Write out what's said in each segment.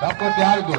सबको त्याग दो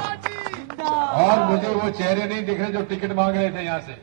और मुझे वो चेहरे नहीं दिख रहे जो टिकट मांग रहे थे यहाँ से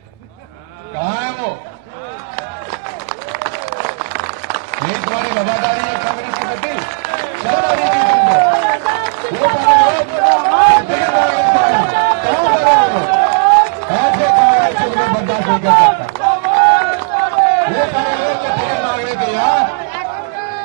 कहा है वो ये तुम्हारी वफादारी है कांग्रेस के प्रति है? ऐसे कांग्रेस बर्दाश्त नहीं कर सकता वो सारे लोग टिकट मांग रहे थे यार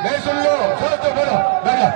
नहीं सुन लो सुनो तो बोलो बैठ जाओ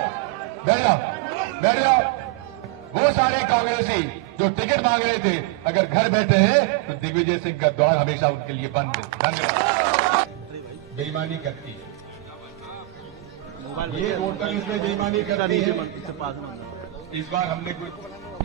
बैठ जाओ वो सारे कांग्रेसी जो टिकट मांग रहे थे, अगर घर बैठे हैं तो दिग्विजय सिंह का द्वार हमेशा उनके लिए बंद धन्यवाद। बेईमानी करती है। ये वोटर इसमें बेईमानी करती है, इस बार हमने कुछ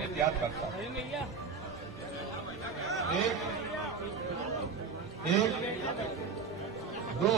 एहतियात करता एक एक, दो,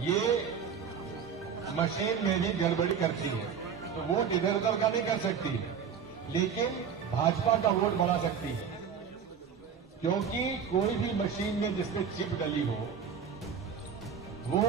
ये मशीन में भी गड़बड़ी करती है। तो वोट इधर उधर का नहीं कर सकती। लेकिन भाजपा का वोट बढ़ा सकती है। क्योंकि कोई भी मशीन में जिसमें चिप डली हो, वो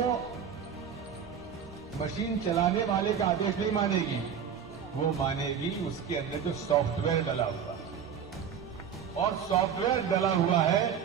मशीन चलाने वाले का आदेश नहीं मानेगी। वो मानेगी उसके अंदर जो सॉफ्टवेयर डला हुआ और सॉफ्टवेयर डला हुआ है,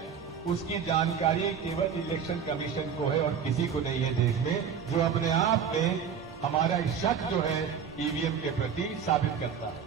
उसकी जानकारी केवल इलेक्शन कमीशन को है और किसी को नहीं है देश में, जो अपने आप में हमारा शक जो है ईवीएम के प्रति साबित करता है।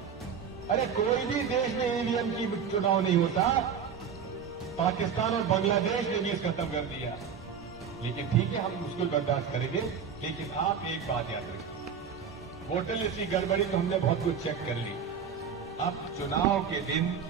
अरे, कोई भी देश में ईवीएम की चुनाव नहीं होता। पाकिस्तान और बांग्लादेश ने भी इस खत्म कर दिया। लेकिन ठीक है, हम उसको बर्दाश्त करेंगे, लेकिन आप एक बात याद रखिए वोटर लिस्ट की गड़बड़ी तो हमने बहुत कुछ चेक कर ली। अब चुनाव के दिन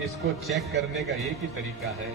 इसको चेक करने का एक ही तरीका है।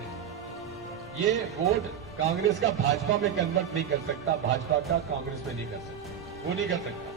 ये वोट कांग्रेस का भाजपा में कन्वर्ट नहीं कर सकता, भाजपा का कांग्रेस में नहीं कर सकता। वो नहीं कर सकता।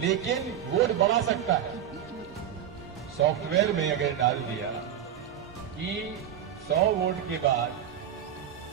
लेकिन वोट बढ़ा सकता है। सॉफ्टवेयर में अगर डाल दिया कि 100 वोट के बाद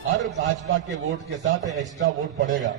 हर भाजपा के वोट के साथ एक्स्ट्रा वोट पड़ेगा,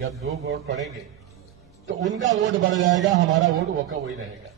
या दो वोट पड़ेंगे तो उनका वोट बढ़ जाएगा, हमारा वोट वो का वही रहेगा।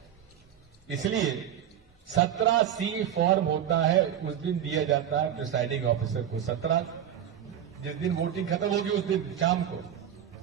इसलिए सत्रह सी फॉर्म होता है, उस दिन दिया जाता है प्रिसाइडिंग ऑफिसर को। सत्रह, जिस दिन वोटिंग खत्म होगी उस दिन, शाम को।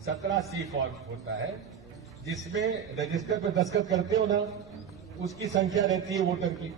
सत्रह सी फॉर्म होता है, जिसमें रजिस्टर पर दस्तखत करते हो ना, उसकी संख्या रहती है वोटर की।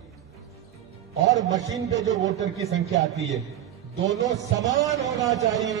और मशीन पे जो वोटर की संख्या आती है, दोनों समान होना चाहिए।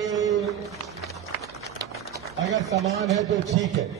अगर समान है तो ठीक है,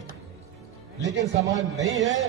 लेकिन समान नहीं है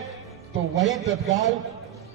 तो वही तत्काल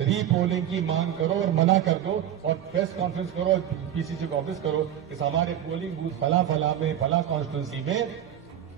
रीपोलिंग की मांग करो और मना कर दो और प्रेस कॉन्फ्रेंस करो पीसीसी को ऑफ़िस करो कि हमारे पोलिंग बूथ फला फला में, फला कॉन्स्टिट्यूंसी में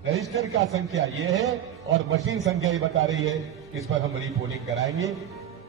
रजिस्टर का संख्या ये है और मशीन संख्या ये बता रही है इस पर हम रीपोलिंग कराएँगे।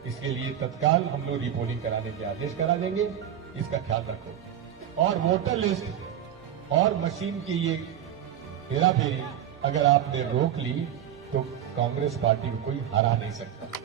इसके लिए तत्काल हम लोग रीपोलिंग कराने के आदेश करा देंगे। इसका ख्याल रखो। और वोटर लिस्ट और मशीन की ये हेरा फेरी अगर आपने रोक ली तो कांग्रेस पार्टी को कोई हरा नहीं सकता।